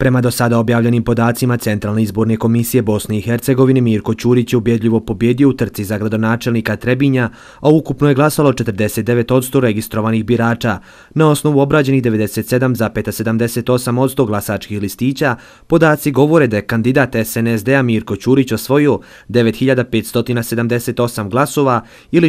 Prema do sada objavljenim podacima Centralne izborne komisije Bosne i Hercegovine Mirko Ćurić je ubjedljivo pobjedio u trci za gradonačelnika Trebinja, a ukupno je glasalo 49 odsto registrovanih birača. Na osnovu obrađenih 97,78 odsto glasačkih listića, podaci govore da je kandidat SNSD-a Mirko Ćurić osvojio 9578 glasova ili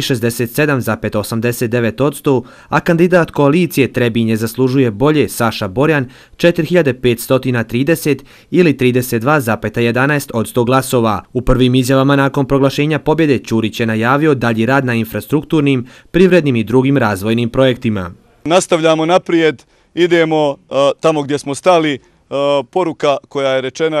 67,89 odsto, a kandidat koalicije Trebinje zaslužuje bolje Saša Borjan 4500 30 ili 32,11 od 100 glasova. U prvim izjavama nakon proglašenja pobjede Ćurić je najavio dalji rad na infrastrukturnim, privrednim i drugim razvojnim projektima. Nastavljamo naprijed, idemo uh, tamo gdje smo stali. E, poruka koja je rečena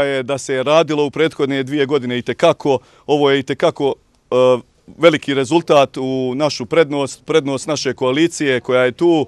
je da se je radilo u prethodne dvije godine i tekako. Ovo je i tekako e, veliki rezultat u našu prednost, prednost naše koalicije koja je tu.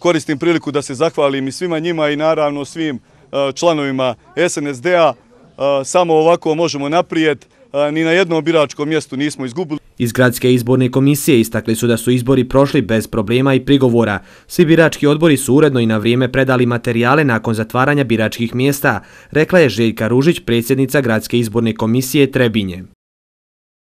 Koristim priliku da se zahvalim i svima njima i naravno svim Eh, članovima SNSD-a. Eh, samo ovako možemo naprijed. Eh, ni na jednom biračkom mjestu nismo izgubili. Iz gradske izborne komisije istakli su da su izbori prošli bez problema i prigovora. Svi birački odbori su uredno i na vrijeme predali materijale nakon zatvaranja biračkih mjesta, rekla je Željka Ružić, predsjednica gradske izborne komisije Trebinje.